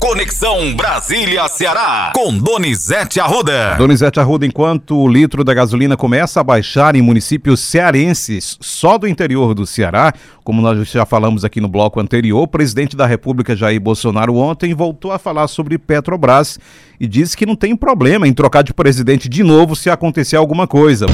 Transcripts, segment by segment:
Conexão Brasília-Ceará, com Donizete Arruda. Donizete Arruda, enquanto o litro da gasolina começa a baixar em municípios cearenses, só do interior do Ceará, como nós já falamos aqui no bloco anterior, o presidente da República, Jair Bolsonaro, ontem voltou a falar sobre Petrobras e disse que não tem problema em trocar de presidente de novo se acontecer alguma coisa.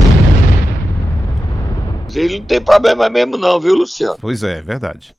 Ele não tem problema mesmo não, viu, Luciano? Pois é, verdade.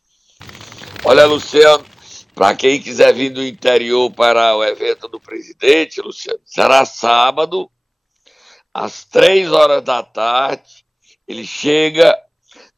Olha, Luciano, para quem quiser vir do interior para o evento do presidente, Luciano, será sábado, às três horas da tarde. Ele chega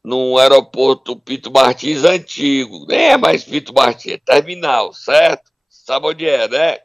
no aeroporto Pito Martins antigo. Nem é mais Pito Martins, é terminal, certo? Sabe onde é, né?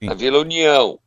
Na Vila União.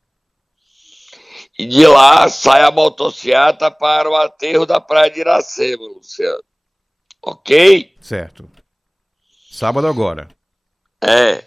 E de lá sai a motocicleta para o aterro da Praia de Iracema, Luciano. Ok? Certo. Sábado agora. É.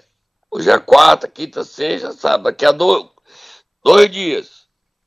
Hoje é quarta, quinta, sexta, sábado. Daqui a dois, dois dias.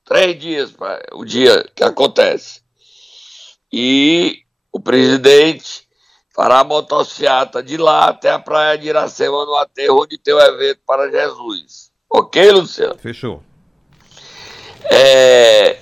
Três dias o dia que acontece. E o presidente fará a motocicleta de lá até a praia de Iracema, no aterro onde tem o evento para Jesus. Ok, Luciano? Fechou. É...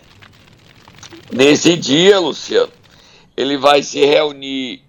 Nesse dia, Luciano, ele vai se reunir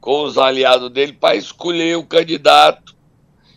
com os aliados dele para escolher o candidato.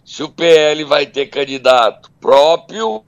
Se o PL vai ter candidato próprio,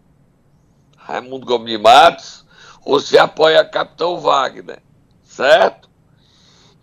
Raimundo Gomes de Matos, ou se apoia Capitão Wagner, certo?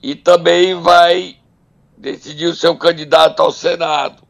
E também vai decidir o seu candidato ao Senado.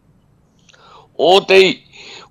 Ontem,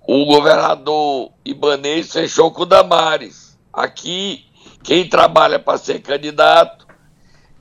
o governador Ibanez fechou com o Damares. Aqui, quem trabalha para ser candidato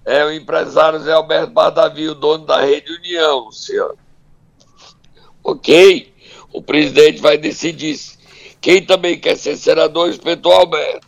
é o empresário Zé Alberto Bardavi, o dono da Rede União, senhor. Ok? O presidente vai decidir. Quem também quer ser senador, o inspetor Alberto,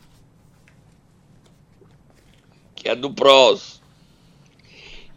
que é do PROS.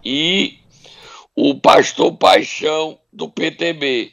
E o pastor Paixão, do PTB.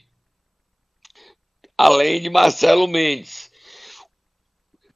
Além de Marcelo Mendes.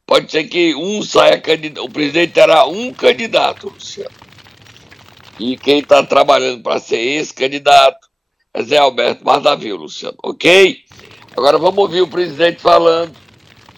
Pode ser que um saia candidato. O presidente terá um candidato, Luciano. E quem está trabalhando para ser esse candidato é Zé Alberto Mardavil, Luciano. Ok? Agora vamos ouvir o presidente falando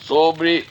sobre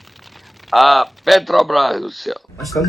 a Petrobras, Luciano.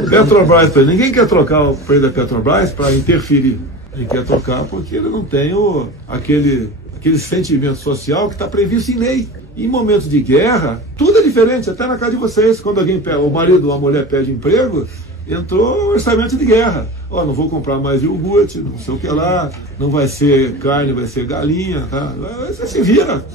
Petrobras, ninguém quer trocar o preço da Petrobras para interferir. Ele quer trocar porque ele não tem o, aquele, aquele sentimento social que está previsto em lei. Em momentos de guerra, tudo é diferente, até na casa de vocês. Quando alguém pega, o marido ou a mulher pede emprego, entrou o orçamento de guerra. Ó, oh, não vou comprar mais iogurte, não sei o que lá, não vai ser carne, vai ser galinha, tá? Você se vira,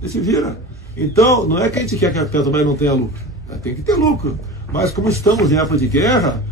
você se vira. Então, não é que a gente quer que a Petrobras não tenha lucro, tem que ter lucro. Mas como estamos em época de guerra,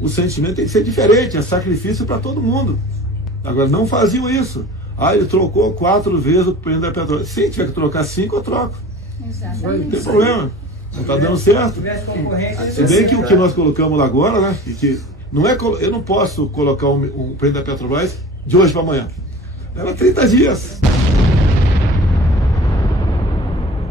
o sentimento tem que ser diferente, é sacrifício para todo mundo. Agora, não faziam isso. Ah, ele trocou quatro vezes o preço da Petrobras. Se tiver que trocar cinco, eu troco. Exatamente. Não tem problema. Não está dando certo. Se bem que o que nós colocamos lá agora, né? E que não é, eu não posso colocar um, um preço da Petrobras de hoje para amanhã. Era 30 dias.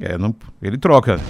É, não, ele troca.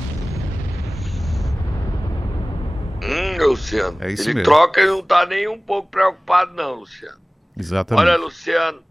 Hum, Luciano. É isso ele mesmo. troca e não está nem um pouco preocupado, não, Luciano. Exatamente. Olha, Luciano,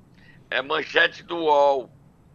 é manchete do UOL.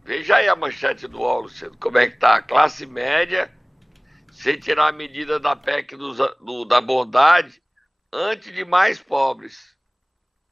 Veja aí a manchete do UOL, Luciano, como é que tá? Classe média, sem tirar a medida da PEC do, do, da bondade, antes de mais pobres.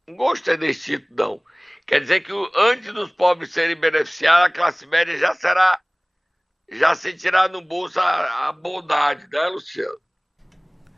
Não gostei desse título, não. Quer dizer que antes dos pobres serem beneficiados, a classe média já será, já se no bolso a, a bondade, né, Luciano?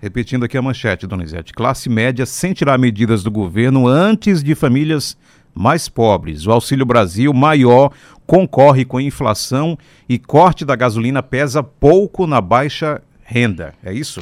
Repetindo aqui a manchete, Donizete. Classe média sem tirar medidas do governo antes de famílias mais pobres. O Auxílio Brasil maior concorre com inflação e corte da gasolina pesa pouco na baixa renda. É isso?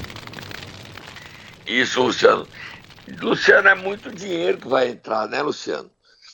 Isso, Luciano. Luciano, é muito dinheiro que vai entrar, né, Luciano?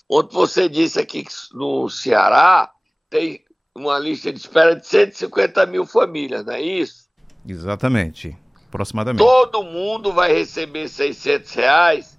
Ontem você disse aqui que no Ceará tem uma lista de espera de 150 mil famílias, não é isso? Exatamente, aproximadamente. Todo mundo vai receber 600 reais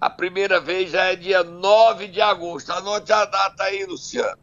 a primeira vez já é dia 9 de agosto. Anote a data aí, Luciano.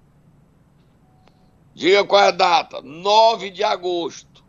Diga qual é a data. 9 de agosto.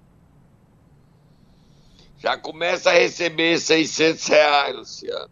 Já começa a receber 600 reais, Luciano.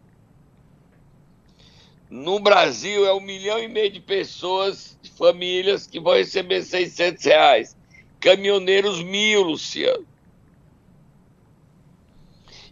No Brasil é um milhão e meio de pessoas, de famílias, que vão receber 600 reais. Caminhoneiros mil, Luciano.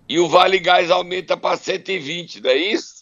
E o Vale Gás aumenta para 120, não é isso?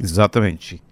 Exatamente.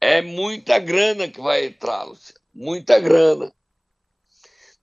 É muita grana que vai entrar, Luciano. Muita grana.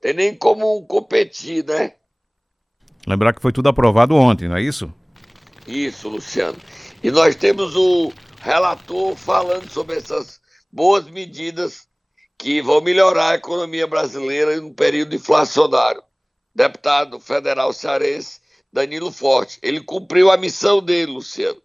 Tem nem como competir, né? Lembrar que foi tudo aprovado ontem, não é isso? Isso, Luciano. E nós temos o relator falando sobre essas boas medidas que vão melhorar a economia brasileira no período inflacionário. Deputado federal cearense Danilo Forte. Ele cumpriu a missão dele, Luciano.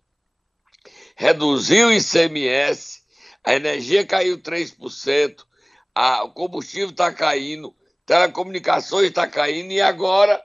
Reduziu o ICMS, a energia caiu 3%, a, o combustível está caindo, telecomunicações está caindo e agora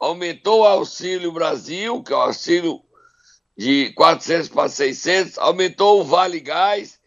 aumentou o Auxílio Brasil, que é o auxílio de 400 para 600, aumentou o Vale Gás,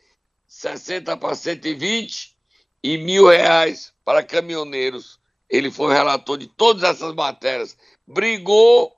60 para 120 e mil reais para caminhoneiros. Ele foi relator de todas essas matérias. Brigou,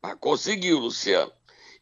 mas conseguiu, Luciano.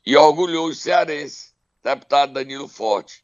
E orgulhou os cearenses, deputado Danilo Forte.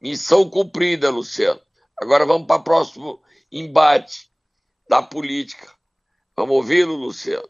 Missão cumprida, Luciano. Agora vamos para o próximo embate da política. Vamos ouvi-lo, Luciano.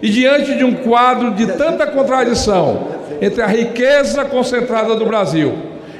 E diante de um quadro de tanta contradição entre a riqueza concentrada do Brasil,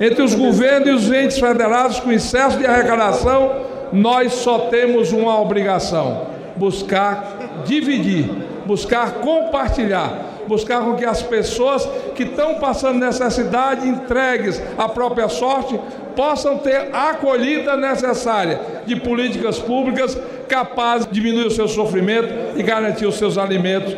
entre os governos e os entes federados com excesso de arrecadação, nós só temos uma obrigação: buscar dividir, buscar compartilhar, buscar com que as pessoas que estão passando necessidade, entregues à própria sorte, possam ter a acolhida necessária de políticas públicas capazes de diminuir o seu sofrimento e garantir os seus alimentos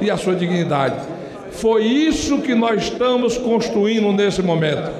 e a sua dignidade. Foi isso que nós estamos construindo nesse momento.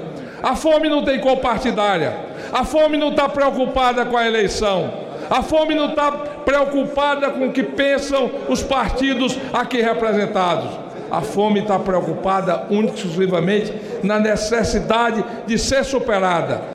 A fome não tem cor partidária, a fome não está preocupada com a eleição. A fome não está preocupada com o que pensam os partidos aqui representados. A fome está preocupada única e exclusivamente na necessidade de ser superada.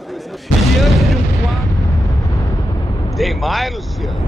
E diante de um quadro. Tem mais, Luciano?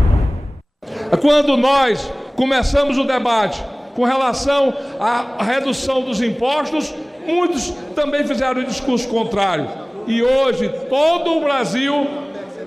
Quando nós começamos o debate com relação à redução dos impostos, muitos também fizeram o discurso contrário. E hoje todo o Brasil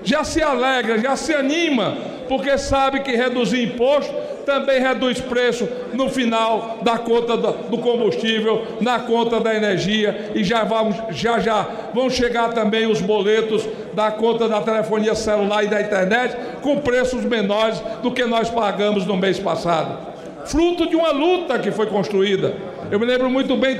já se alegra, já se anima, porque sabe que reduzir imposto também reduz preço no final da conta do combustível, na conta da energia e já vamos, já já vão chegar também os boletos da conta da telefonia celular e da internet com preços menores do que nós pagamos no mês passado. Fruto de uma luta que foi construída. Eu me lembro muito bem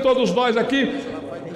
todos nós aqui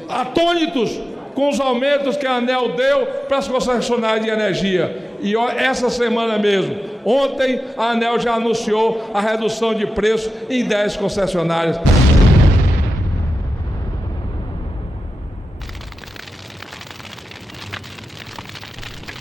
atônitos com os aumentos que a ANEL deu para as concessionárias de energia. E essa semana mesmo, ontem, a ANEL já anunciou a redução de preço em 10 concessionárias.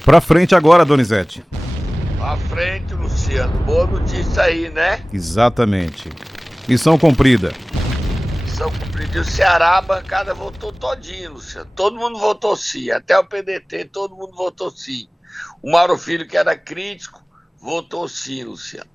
Para frente agora, Donizete. Para frente, Luciano. Boa notícia aí, né? Exatamente. Missão cumprida missão cumprida. E o Ceará, a bancada votou todinho, Luciano. Todo mundo votou sim. Até o PDT, todo mundo votou sim. O Mauro Filho, que era crítico, votou sim, Luciano.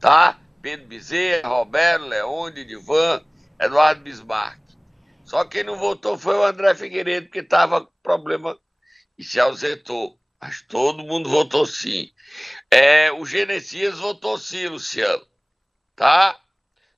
Tá? Pedro Bezerra, Roberto, Leone, Divan, Eduardo Bismarck. Só quem não votou foi o André Figueiredo, que estava com problema e se ausentou. Mas todo mundo votou sim. É, o Genesias votou sim, Luciano. Tá?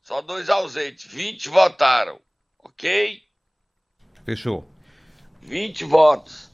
Só dois ausentes. 20 votaram. Ok? Fechou. 20 votos.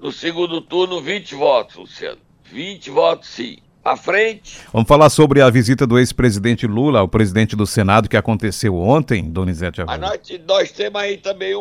No segundo turno, 20 votos, Luciano. 20 votos, sim à frente. Vamos falar sobre a visita do ex-presidente Lula ao presidente do Senado que aconteceu ontem, Donizete Arruda. Nós, nós temos aí também o,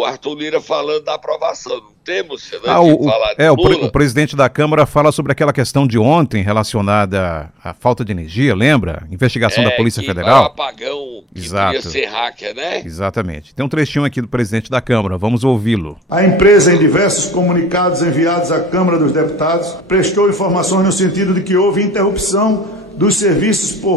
o, Arthur Lira falando da aprovação, não temos? Você ah, o, falar é, o, pre, o, presidente da Câmara fala sobre aquela questão de ontem relacionada à falta de energia, lembra? Investigação é, da Polícia Federal. O apagão que Exato. podia ser hacker, né? Exatamente. Tem um trechinho aqui do presidente da Câmara, vamos ouvi-lo. A empresa, em diversos comunicados enviados à Câmara dos Deputados, prestou informações no sentido de que houve interrupção dos serviços por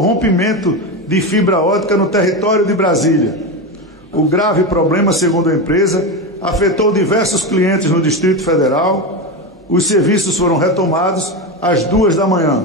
rompimento de fibra ótica no território de Brasília. O grave problema, segundo a empresa, afetou diversos clientes no Distrito Federal. Os serviços foram retomados às duas da manhã.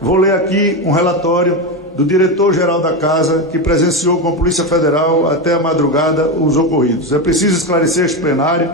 Vou ler aqui um relatório do diretor-geral da casa, que presenciou com a Polícia Federal até a madrugada os ocorridos. É preciso esclarecer este plenário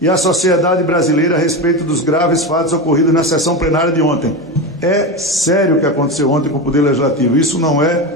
e a sociedade brasileira a respeito dos graves fatos ocorridos na sessão plenária de ontem. É sério o que aconteceu ontem com o Poder Legislativo. Isso não é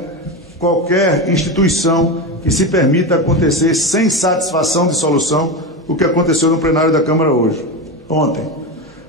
qualquer instituição que se permita acontecer sem satisfação de solução o que aconteceu no plenário da Câmara hoje, ontem.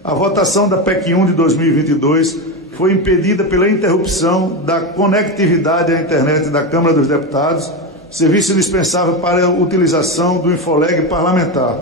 A votação da PEC 1 de 2022 foi impedida pela interrupção da conectividade à internet da Câmara dos Deputados, serviço indispensável para a utilização do Infoleg parlamentar.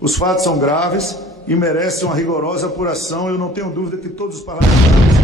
Os fatos são graves e merecem uma rigorosa apuração. Eu não tenho dúvida que todos os parlamentares.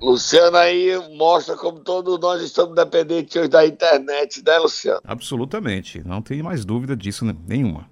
Luciano aí mostra como todos nós estamos dependentes hoje da internet, né, Luciano? Absolutamente, não tem mais dúvida disso nenhuma.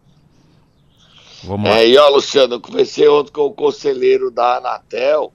Vamos lá. É, e ó, Luciano, eu conversei ontem com o conselheiro da Anatel,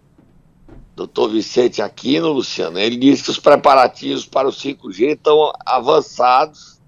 doutor Vicente Aquino, Luciano. Ele disse que os preparativos para o 5G estão avançados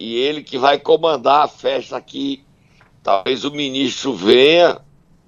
e ele que vai comandar a festa aqui. Talvez o ministro venha,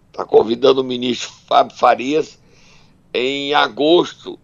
está convidando o ministro Fábio Farias em agosto,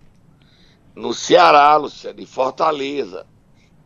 no Ceará, Luciano, em Fortaleza.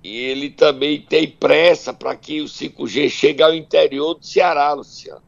E ele também tem pressa para que o 5G chegue ao interior do Ceará, Luciano.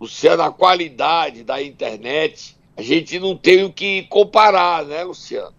Luciano, a qualidade da internet, a gente não tem o que comparar, né, Luciano?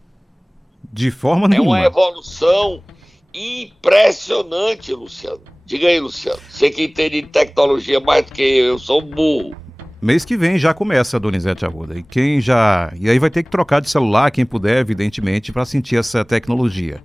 De forma nenhuma. É uma evolução impressionante, Luciano. Diga aí, Luciano. Você que entende de tecnologia mais do que eu, eu sou burro. Mês que vem já começa a Donizete Arruda. E quem já. E aí vai ter que trocar de celular, quem puder, evidentemente, para sentir essa tecnologia.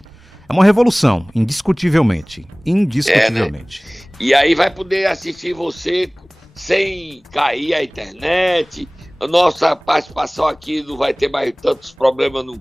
É uma revolução, indiscutivelmente. Indiscutivelmente. É, né? E aí vai poder assistir você sem cair a internet. A nossa participação aqui não vai ter mais tantos problemas no,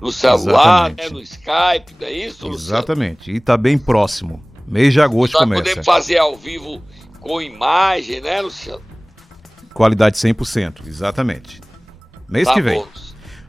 no celular, né, no Skype, não é isso? Luciano? Exatamente. E está bem próximo. Mês de agosto Nós começa. podemos fazer ao vivo com imagem, né, Luciano? Qualidade 100%, exatamente. Mês tá que vem. Bom.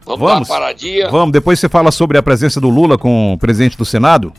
Vamos, vamos dar uma paradinha? Vamos, depois você fala sobre a presença do Lula com o presidente do Senado.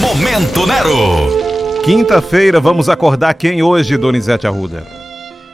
Momento Nero! Quinta-feira, vamos acordar quem hoje, Donizete Arruda?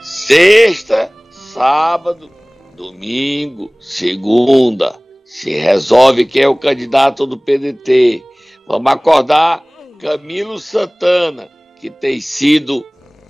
Sexta, sábado, domingo, segunda. Se resolve quem é o candidato do PDT. Vamos acordar Camilo Santana, que tem sido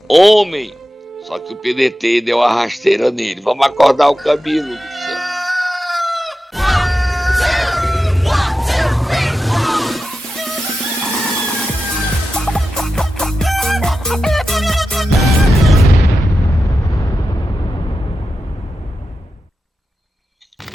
homem só que o PDT deu a rasteira nele. Vamos acordar o Camilo, Luciano.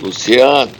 Luciano.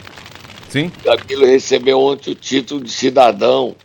Sim. Camilo recebeu ontem o título de cidadão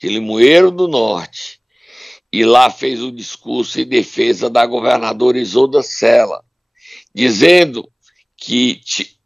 de Limoeiro do Norte e lá fez um discurso em defesa da governadora Isolda Sela, dizendo que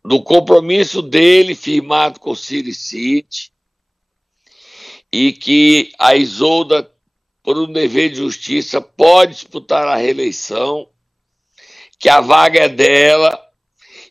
do compromisso dele firmado com o City e que a Isolda, por um dever de justiça, pode disputar a reeleição, que a vaga é dela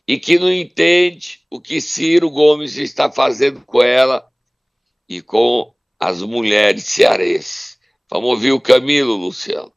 e que não entende o que Ciro Gomes está fazendo com ela e com as mulheres cearenses. Vamos ouvir o Camilo, Luciano.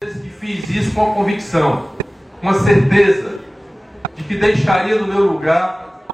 Que fiz isso com a convicção, com a certeza de que deixaria no meu lugar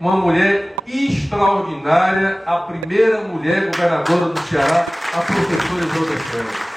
uma mulher extraordinária, a primeira mulher governadora do Ceará, a professora Isolda Ferreira.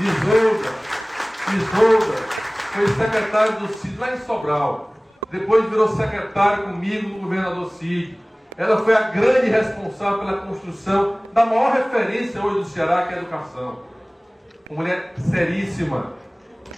Isolda, Isolda foi secretária do CID lá em Sobral. Depois virou secretária comigo do governador Cid. Ela foi a grande responsável pela construção da maior referência hoje do Ceará, que é a educação. Uma mulher seríssima,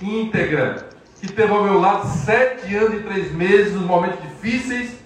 íntegra, que teve ao meu lado sete anos e três meses nos momentos difíceis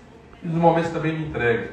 e nos momentos também de entrega.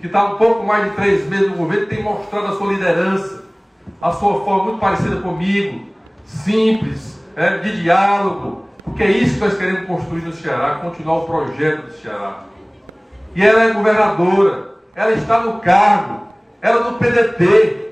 Que está um pouco mais de três meses no governo, tem mostrado a sua liderança, a sua forma muito parecida comigo, simples, é, de diálogo, porque é isso que nós queremos construir no Ceará, continuar o projeto do Ceará. E ela é governadora, ela está no cargo, ela é do PDT.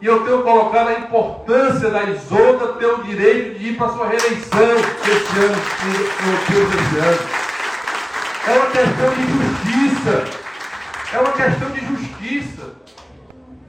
E eu tenho colocado a importância da Isolda ter o direito de ir para sua reeleição esse ano, desse ano. É uma questão de justiça. É uma questão de justiça.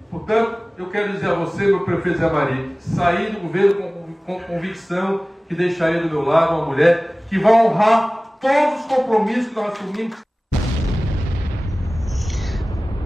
Portanto, eu quero dizer a você, meu prefeito Zé Maria, sair do governo com, com convicção que deixaria do meu lado uma mulher que vai honrar todos os compromissos que nós assumimos.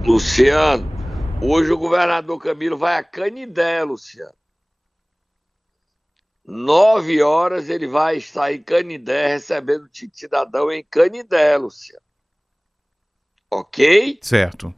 Luciano, hoje o governador Camilo vai a Canidé, Luciano. Nove horas ele vai estar em Canidé recebendo o cidadão em Canidé, Luciano. Ok? Certo.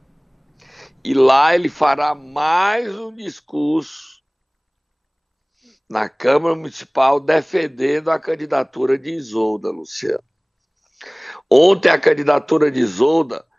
E lá ele fará mais um discurso na Câmara Municipal defendendo a candidatura de Isolda, Luciano. Ontem a candidatura de Isolda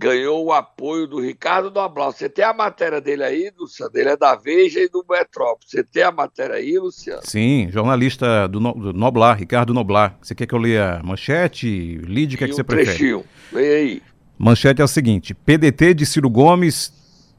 ganhou o apoio do Ricardo Noblar. Você tem a matéria dele aí, Luciano? Ele é da Veja e do Metrópole. Você tem a matéria aí, Luciano? Sim, jornalista do, no, do Noblar, Ricardo Noblar. Você quer que eu leia manchete? Lide, o que, é que você um prefere? Trechinho. Vem aí. Manchete é o seguinte: PDT de Ciro Gomes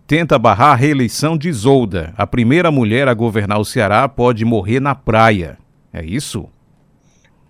tenta barrar a reeleição de Isolda. A primeira mulher a governar o Ceará pode morrer na praia. É isso?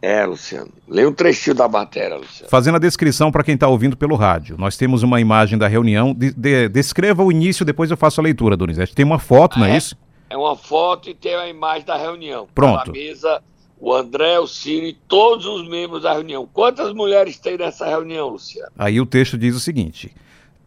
É, Luciano. Lê um trechinho da matéria, Luciano. Fazendo a descrição para quem está ouvindo pelo rádio. Nós temos uma imagem da reunião. De, de, descreva o início, depois eu faço a leitura, Donizete. Tem uma foto, ah, não é, é, isso? É uma foto e tem a imagem da reunião. Pronto. Na mesa, o André, o Ciro e todos os membros da reunião. Quantas mulheres tem nessa reunião, Luciano? Aí o texto diz o seguinte: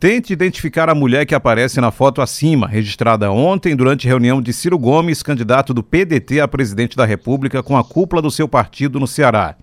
Tente identificar a mulher que aparece na foto acima, registrada ontem durante reunião de Ciro Gomes, candidato do PDT a presidente da República, com a cúpula do seu partido no Ceará.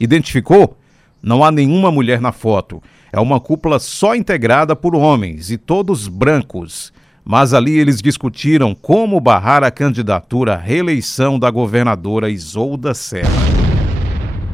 Identificou? Não há nenhuma mulher na foto. É uma cúpula só integrada por homens e todos brancos. Mas ali eles discutiram como barrar a candidatura à reeleição da governadora Isolda Serra.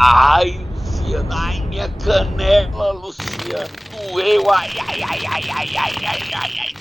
Ai, Luciana, ai, minha canela, Luciana, doeu, ai, ai, ai, ai, ai, ai, ai, ai, ai.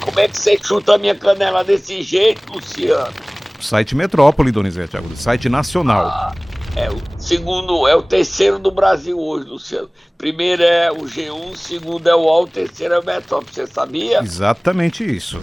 Como é que você chuta a minha canela desse jeito, Luciano? Site Metrópole, Donizete Agudo, site nacional. Ah, é o segundo, é o terceiro do Brasil hoje, Luciano. Primeiro é o G1, segundo é o UOL, o terceiro é o Metrópole, você sabia? Exatamente isso.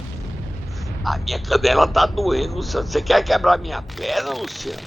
A minha canela tá doendo, Luciano. Você quer quebrar minha perna, Luciano?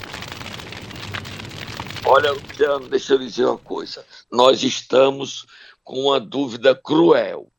Olha, Luciano, deixa eu dizer uma coisa. Nós estamos com uma dúvida cruel.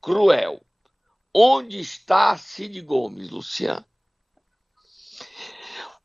Cruel. Onde está Cid Gomes, Luciano?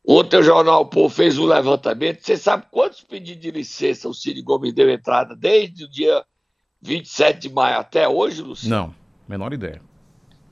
Ontem o Jornal Povo fez um levantamento. Você sabe quantos pedidos de licença o Cid Gomes deu entrada desde o dia 27 de maio até hoje, Luciano? Não, menor ideia.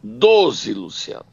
Doze, Luciano.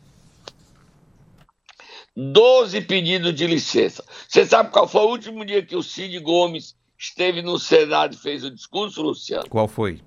12 pedidos de licença. Você sabe qual foi o último dia que o Cid Gomes esteve no Senado e fez o discurso, Luciano? Qual foi?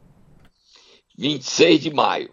26 de maio.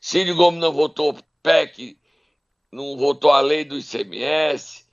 Cid Gomes não votou PEC, não votou a lei do ICMS,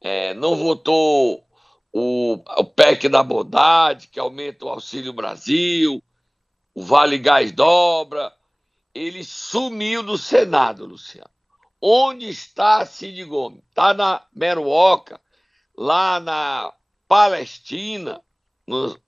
é, não votou o, o PEC da bondade, que aumenta o Auxílio Brasil, o Vale Gás dobra. Ele sumiu do Senado, Luciano. Onde está Cid Gomes? Está na Meruoca, lá na Palestina, no,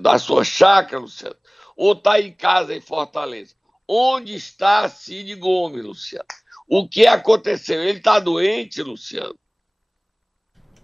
da sua chácara, Luciano? Ou está em casa em Fortaleza? Onde está Cid Gomes, Luciano? O que aconteceu? Ele está doente, Luciano?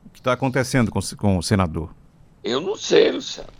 O que está acontecendo com, com o senador? Eu não sei, Luciano.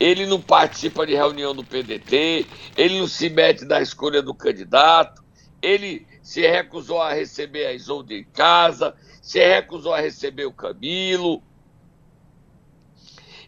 Ele não participa de reunião do PDT, ele não se mete na escolha do candidato, ele se recusou a receber a Isolde em casa, se recusou a receber o Camilo.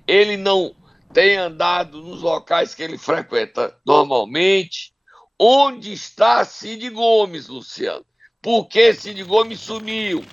Ele não tem andado nos locais que ele frequenta normalmente. Onde está Cid Gomes, Luciano? Por que Cid Gomes sumiu?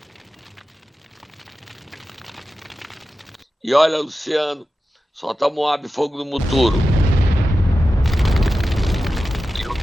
E olha, Luciano, solta Moab Fogo no Muturo.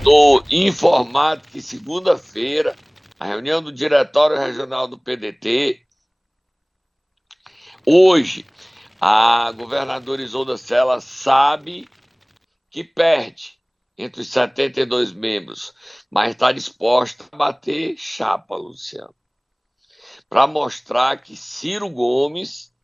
Estou informado que segunda-feira, a reunião do Diretório Regional do PDT, hoje, a governadora Isolda Sela sabe que perde entre os 72 membros, mas está disposta a bater chapa, Luciano, para mostrar que Ciro Gomes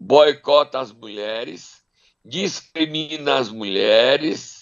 boicota as mulheres, discrimina as mulheres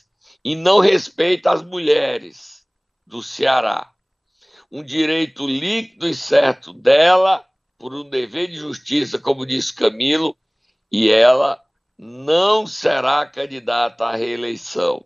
e não respeita as mulheres do Ceará. Um direito líquido e certo dela, por um dever de justiça, como disse Camilo, e ela não será candidata à reeleição,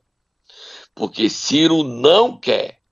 porque Ciro não quer.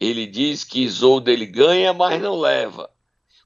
Ele diz que Isolda ele ganha, mas não leva.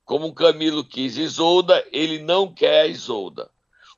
Como Camilo quis Isolda, ele não quer Isolda.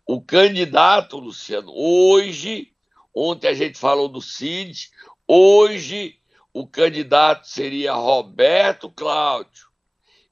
o candidato, Luciano, hoje, ontem a gente falou do Cid, hoje o candidato seria Roberto Cláudio,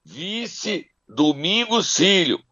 vice Domingos Cílio,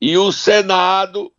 e o Senado,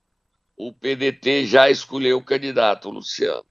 o PDT já escolheu o candidato, Luciano.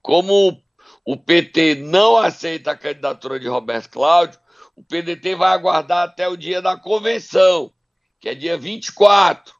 Como o PT não aceita a candidatura de Roberto Cláudio, o PDT vai aguardar até o dia da convenção, que é dia 24.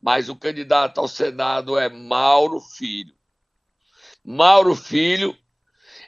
Mas o candidato ao Senado é Mauro Filho. Mauro Filho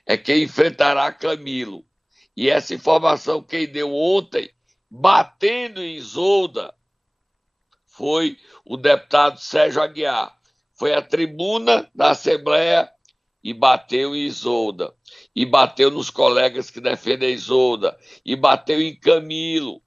é quem enfrentará Camilo. E essa informação quem deu ontem, batendo em Isolda, foi o deputado Sérgio Aguiar. Foi à tribuna da Assembleia e bateu em Isolda, e bateu nos colegas que defendem Isolda, e bateu em Camilo.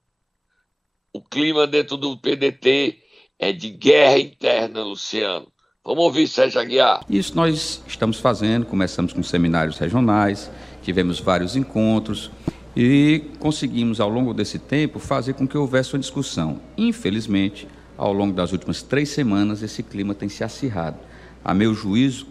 O clima dentro do PDT é de guerra interna, Luciano. Vamos ouvir Sérgio Aguiar. Isso nós estamos fazendo, começamos com seminários regionais, tivemos vários encontros e conseguimos, ao longo desse tempo, fazer com que houvesse uma discussão. Infelizmente, ao longo das últimas três semanas, esse clima tem se acirrado. A meu juízo,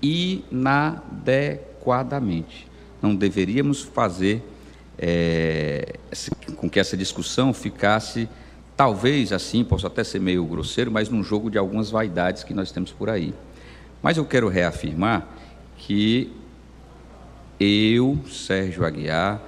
inadequadamente. Não deveríamos fazer é, com que essa discussão ficasse, talvez assim, posso até ser meio grosseiro, mas num jogo de algumas vaidades que nós temos por aí. Mas eu quero reafirmar que eu, Sérgio Aguiar,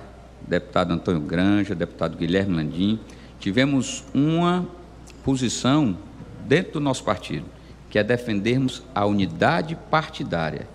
deputado Antônio Granja, deputado Guilherme Landim, tivemos uma posição dentro do nosso partido que é defendermos a unidade partidária,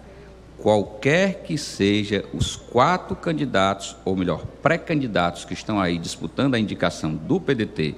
qualquer que seja os quatro candidatos, ou melhor, pré-candidatos que estão aí disputando a indicação do PDT,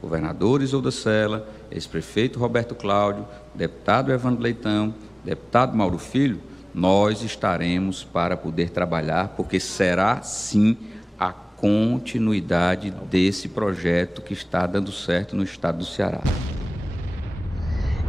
governador Isolda Sela, ex-prefeito Roberto Cláudio, deputado Evandro Leitão, deputado Mauro Filho, nós estaremos para poder trabalhar, porque será sim a continuidade desse projeto que está dando certo no estado do Ceará.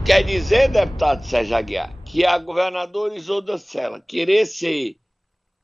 Quer dizer, deputado Sérgio Aguiar, que a governadora Isolda Sela querer ser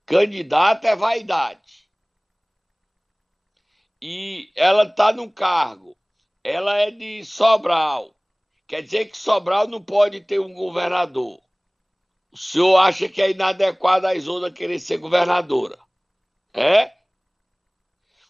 candidata é vaidade. E ela está no cargo. Ela é de Sobral. Quer dizer que Sobral não pode ter um governador. O senhor acha que é inadequado a Isolda querer ser governadora? É?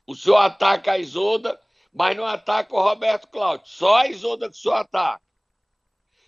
O senhor ataca a Isolda, mas não ataca o Roberto Cláudio. Só a Isolda que o senhor ataca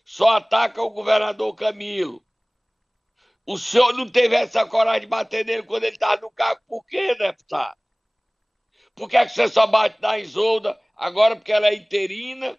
só ataca o governador Camilo. O senhor não teve essa coragem de bater nele quando ele estava no cargo. Por quê, deputado? Por que, é que você só bate na Isolda agora porque ela é interina?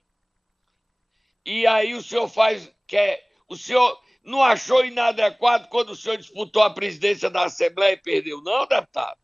E aí o senhor faz. Quer, o senhor não achou inadequado quando o senhor disputou a presidência da Assembleia e perdeu, não, deputado?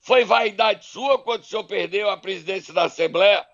Foi vaidade sua quando o senhor perdeu a presidência da Assembleia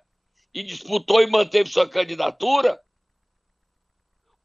e disputou e manteve sua candidatura?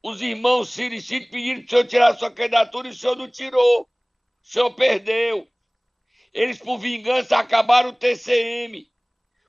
Os irmãos Ciro e Ciro pediram para o senhor tirar sua candidatura e o senhor não tirou. O senhor perdeu. Eles, por vingança, acabaram o TCM.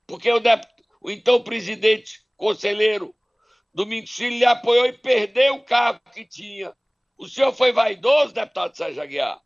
Porque o, o então presidente conselheiro Domingos Ciro lhe apoiou e perdeu o cargo que tinha. O senhor foi vaidoso, deputado Sérgio Aguiar?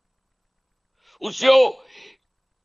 O senhor,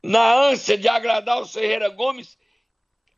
na ânsia de agradar o Ferreira Gomes,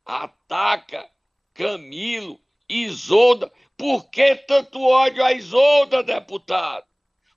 ataca Camilo, Isolda, por que tanto ódio a Isolda, deputado?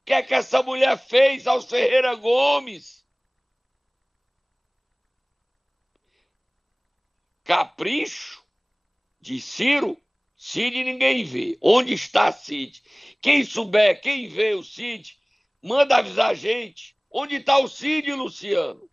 O que é que essa mulher fez aos Ferreira Gomes? Capricho de Ciro? Cid ninguém vê. Onde está Cid? Quem souber, quem vê o Cid, manda avisar a gente. Onde está o Cid, Luciano?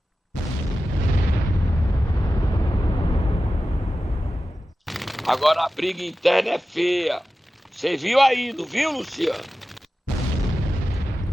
Agora a briga interna é feia. Você viu aí, não viu, Luciano?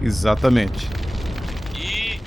Exatamente. E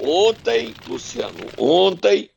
ontem, Luciano, ontem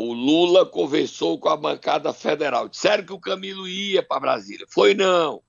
o Lula conversou com a bancada federal. Disseram que o Camilo ia para Brasília. Foi não.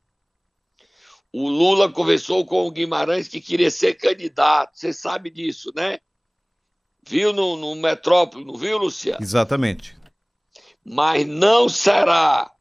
O Lula conversou com o Guimarães que queria ser candidato. Você sabe disso, né? Viu no, no Metrópole, não viu, Luciano? Exatamente. Mas não será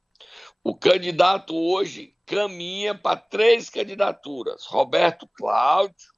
o candidato hoje caminha para três candidaturas. Roberto Cláudio,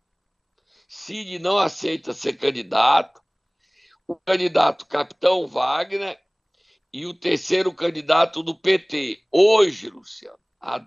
Cid não aceita ser candidato, o candidato Capitão Wagner e o terceiro candidato do PT. Hoje, Luciano, há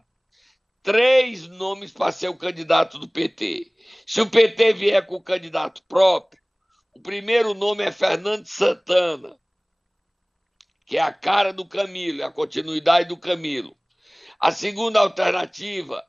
três nomes para ser o candidato do PT. Se o PT vier com o candidato próprio, o primeiro nome é Fernando Santana, que é a cara do Camilo, é a continuidade do Camilo. A segunda alternativa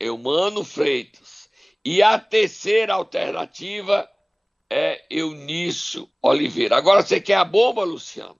é o Mano Freitas. E a terceira alternativa é Eunício Oliveira. Agora você quer a bomba, Luciano?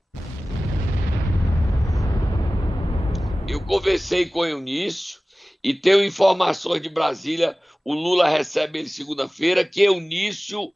Eu conversei com o Eunício e tenho informações de Brasília. O Lula recebe ele segunda-feira que Eunício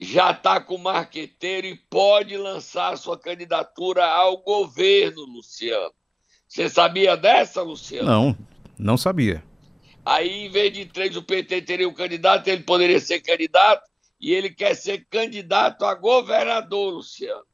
já está com marqueteiro e pode lançar sua candidatura ao governo, Luciano. Você sabia dessa, Luciano? Não, não sabia. Aí, em vez de três, o PT teria um candidato, ele poderia ser candidato, e ele quer ser candidato a governador, Luciano.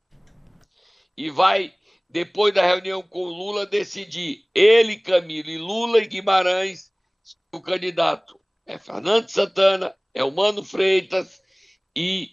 E vai, depois da reunião com o Lula, decidir ele, Camilo, e Lula e Guimarães, o candidato é Fernando Santana, é o Mano Freitas e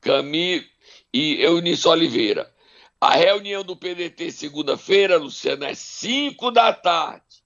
Camilo e Eunício Oliveira. A reunião do PDT segunda-feira, Luciano, é 5 da tarde.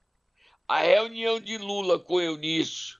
A reunião de Lula com Eunício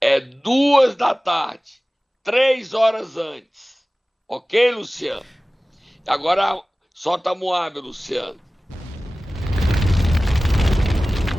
é duas da tarde, três horas antes. Ok, Luciano? Agora solta a Moab, Luciano.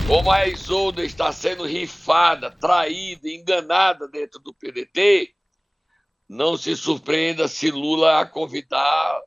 Como a Isolda está sendo rifada, traída, enganada dentro do PDT, não se surpreenda se Lula a convidar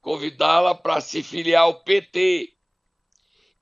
convidá-la para se filiar ao PT.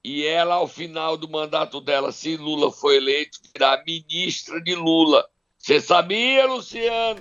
E ela, ao final do mandato dela, se Lula for eleito, virá ministra de Lula. Você sabia, Luciano?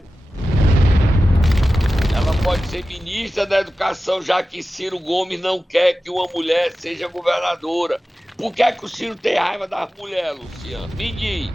Ela pode ser ministra da Educação, já que Ciro Gomes não quer que uma mulher seja governadora. Por que, é que o Ciro tem raiva das mulheres, Luciano? Me diz.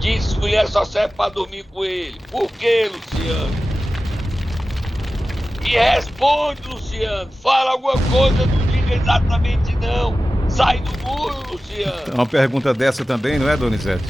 Diz que mulher só serve para dormir com ele. Por que, Luciano? Me responde, Luciano. Fala alguma coisa, não diga exatamente não. Sai do muro, Luciano. É uma pergunta dessa também, não é, Donizete?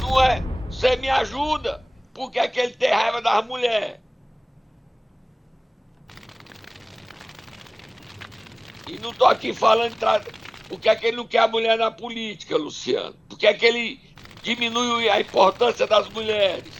Não é? Você me ajuda. Por que, é que ele tem raiva das mulheres? E não tô aqui falando por que é que ele não quer a mulher na política, Luciano. Por que é que ele diminui a importância das mulheres?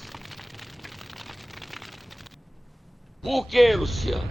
Por que, Luciano?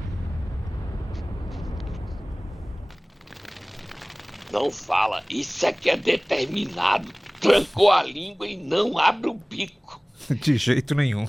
Não fala. Isso é que é determinado. Trancou a língua e não abre o bico. De jeito nenhum.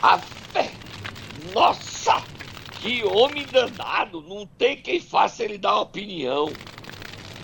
A fé. Nossa! Que homem danado! Não tem quem faça ele dar uma opinião.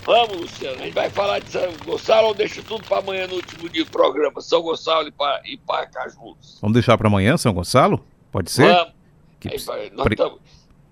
Vamos, Luciano. A gente vai falar de São Gonçalo ou deixa tudo para amanhã no último dia do programa? São Gonçalo e, para Cajus. Vamos deixar para amanhã, São Gonçalo? Pode ser? Vamos. Que... Aí, Pre... tamo...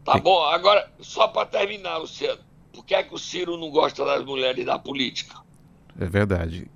Tá que... bom, agora, só para terminar, Luciano, por que é que o Ciro não gosta das mulheres da política? É verdade.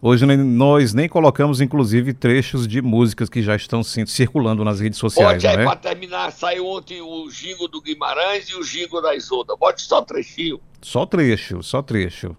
Hoje nós nem colocamos, inclusive, trechos de músicas que já estão circulando nas redes sociais. Bote aí, é? para terminar, saiu ontem o Gingo do Guimarães e o Gingo da Isolda. Bote só trechinho. Só trecho, só trecho.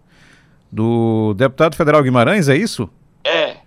Do deputado federal Guimarães, é isso? É.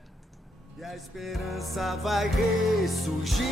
E a esperança vai ressurgir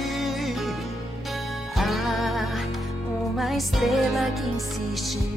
uma estrela que insiste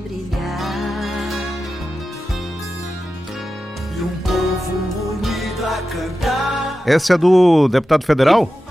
povo unido a cantar. Essa é do deputado federal?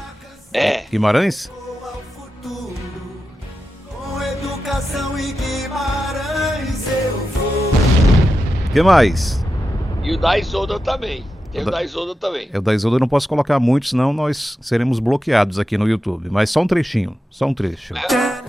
É. Guimarães? Que mais? E o da Isolda também. Tem o da, Isolda também. É, o da Isolda eu não posso colocar muito, senão nós seremos bloqueados aqui no YouTube. Mas só um trechinho, só um trecho. É.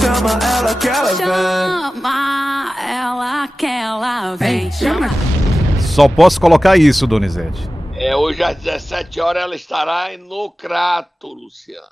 Chama ela que ela vem. Chama ela que ela vem. Chama. Só posso colocar isso, Donizete. É, hoje às 17 horas ela estará no Crato, Luciano.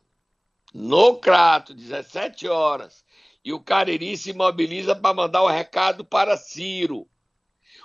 No Crato, 17 horas. E o Cariri se mobiliza para mandar o recado para Ciro.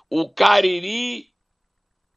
O Cariri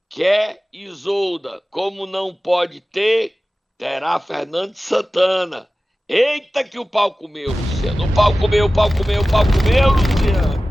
quer Isolda. Como não pode ter, terá Fernando Santana. Eita que o pau comeu, Luciano. O pau comeu, o pau comeu, o pau comeu, Luciano.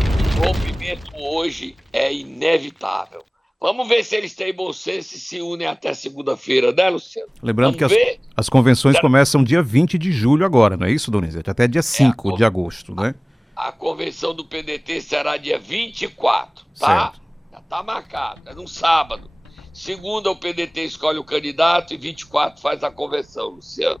O rompimento hoje é inevitável. Vamos ver se eles têm bom senso e se unem até segunda-feira, né, Luciano? Lembrando Vamos que as, as convenções começam dia 20 de julho agora, não é isso, Donizete? Até dia 5 É, de agosto, né? A convenção do PDT será dia 24, tá? Certo. Já tá marcado, é num sábado. Segunda, o PDT escolhe o candidato e 24 faz a convenção, Luciano.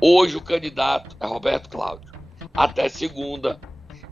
Hoje o candidato é Roberto Cláudio. Até segunda.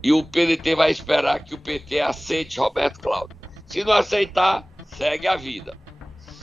E o PDT vai esperar que o PT aceite Roberto Cláudio. Se não aceitar, segue a vida.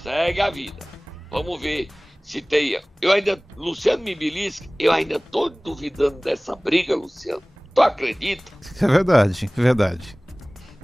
Segue a vida. Vamos ver se tem. Eu ainda. Luciano Mibilisque, eu ainda tô duvidando dessa briga, Luciano. Tu acredita? É verdade, é verdade.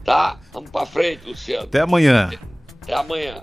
Tá? Vamos pra frente, Luciano. Até amanhã. Até amanhã.